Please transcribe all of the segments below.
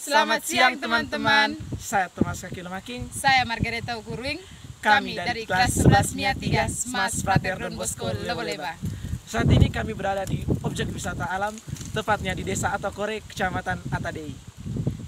Selamat siang teman-teman. Saya Thomas Kaki Lemaking. Saya Margareta Ukuruing. Kami dari kelas 11 MIA 3 Smas Frater Don Bosco Leboleba. Saat ini kami berada di objek wisata alam, tepatnya di Desa Atokore, Kecamatan Atadei.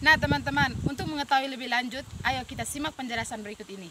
Nah teman-teman, untuk mengetahui lebih lanjut, ayo kita simak penjelasan berikut ini.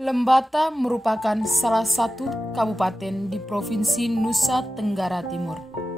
Lembata merupakan salah satu kabupaten di Provinsi Nusa Tenggara Timur.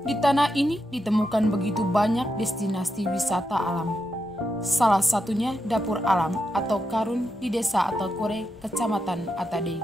Di tanah ini ditemukan begitu banyak destinasi wisata alam. Salah satunya dapur alam atau karun di desa Atokore, kecamatan Atadei.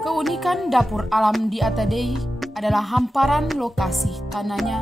Keunikan dapur alam di Atadei adalah hamparan lokasi tanahnya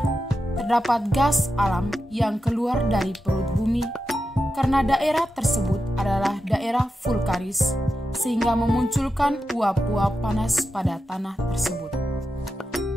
terdapat gas alam yang keluar dari perut bumi karena daerah tersebut adalah daerah vulkanis sehingga memunculkan uap-uap panas pada tanah tersebut.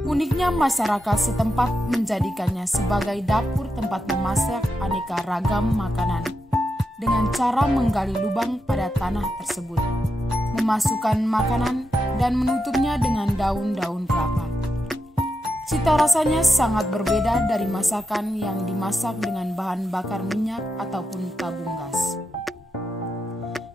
Uniknya masyarakat setempat menjadikannya sebagai dapur tempat memasak aneka ragam makanan dengan cara menggali lubang pada tanah tersebut, memasukkan makanan dan menutupnya dengan daun-daun kelapa. Cita rasanya sangat berbeda dari masakan yang dimasak dengan bahan bakar minyak ataupun tabung gas.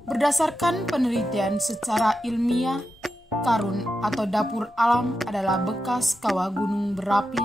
Berdasarkan penelitian secara ilmiah, karun atau dapur alam adalah bekas kawah gunung berapi.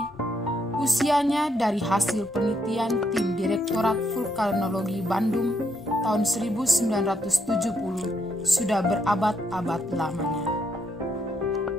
Usianya dari hasil penelitian tim Direktorat Vulkanologi Bandung tahun 1970 sudah berabad-abad lamanya.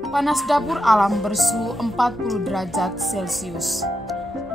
Panas dapur alam bersuhu 40 derajat Celcius.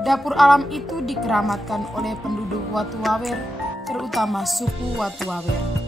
Dapur alam itu dikeramatkan oleh penduduk Watuwawer, terutama suku Watuwawer.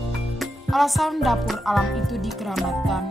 Alasan dapur alam itu dikeramatkan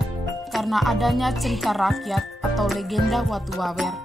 karena adanya cerita rakyat atau legenda Watuwawer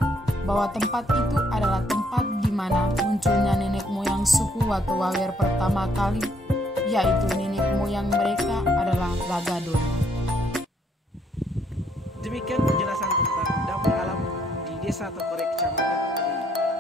bahwa tempat itu adalah tempat di mana munculnya nenek moyang suku Watuwawer pertama kali, yaitu nenek moyang mereka adalah Lagadon. Demikian penjelasan tentang dapur alam di Desa Atokore, Kecamatan.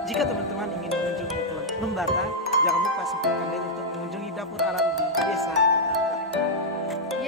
Jika teman-teman ingin mengunjungi Pulau Lembata, jangan lupa sempatkan diri untuk mengunjungi dapur alam di Desa.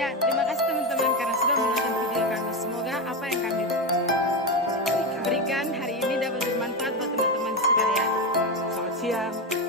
Ya, terima kasih teman-teman karena sudah menonton video kami. Semoga apa yang kami berikan hari ini dapat bermanfaat buat teman-teman sekalian. Selamat siang.